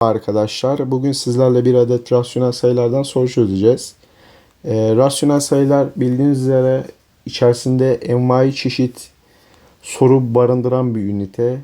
arkadaşlar. Bugün sizlerle bir adet rasyonel sayılardan soru çözeceğiz. Ee, rasyonel sayılar bildiğiniz üzere içerisinde envai çeşit soru barındıran bir ünite.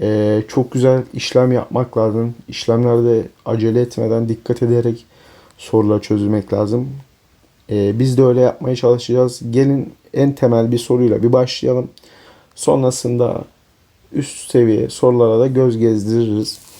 Ee, çok güzel işlem yapmak lazım. İşlemlerde acele etmeden dikkat ederek sorular çözmek lazım. Ee, biz de öyle yapmaya çalışacağız. Gelin en temel bir soruyla bir başlayalım. Sonrasında üst seviye sorulara da göz gezdiririz.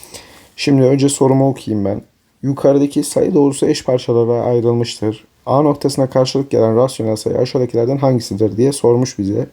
Şimdi önce sorumu okuyayım ben. Yukarıdaki sayı doğrusu eş parçalara ayrılmıştır. A noktasına karşılık gelen rasyonel sayı aşağıdakilerden hangisidir diye sormuş bize.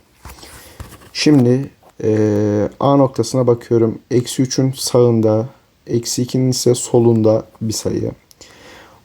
Şimdi eee, A noktasına bakıyorum. Eksi 3'ün sağında, eksi 2'nin ise solunda bir sayı.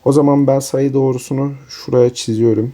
O zaman ben sayı doğrusunu şuraya çiziyorum.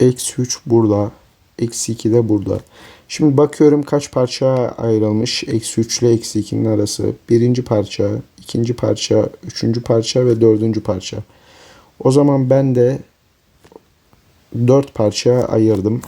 Eksi 3 burada. Eksi 2 de burada. Şimdi bakıyorum kaç parçaya ayrılmış. Eksi 3 ile eksi 2'nin arası. Birinci parça, ikinci parça, üçüncü parça ve dördüncü parça. O zaman ben de dört parçaya ayırdım.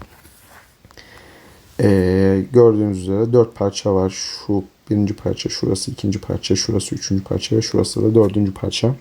Ee, gördüğünüz üzere dört parça var. Şu birinci parça, şurası ikinci parça, şurası üçüncü parça ve şurası da dördüncü parça.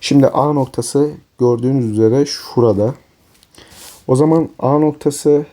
Şimdi A noktası gördüğünüz üzere şurada. O zaman A noktası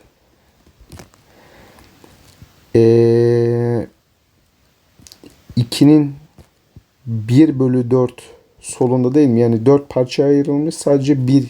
ee, 2'nin 1 bölü 4 solunda değil mi? Yani 4 parçaya ayrılmış sadece 1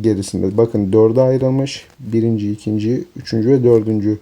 gerisinde. Bakın 4'e ayrılmış. Birinci, ikinci, üçüncü ve dördüncü.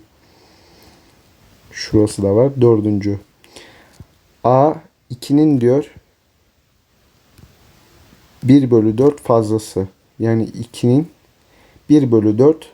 Şurası da var. Dördüncü. A 2'nin diyor 1 bölü 4 fazlası. Yani 2'nin 1 bölü 4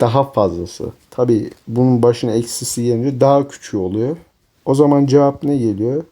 daha fazlası. Tabi bunun başına eksisi gelince daha küçüğü oluyor. O zaman cevap ne geliyor?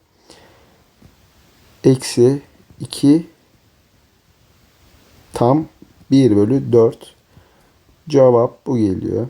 Eksi 2 tam 1 bölü 4. Cevap bu geliyor.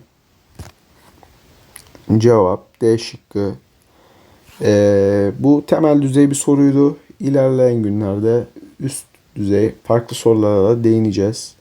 Cevap D şıkkı. Ee, bu temel düzey bir soruydu. İlerleyen günlerde üst düzey farklı sorulara da değineceğiz.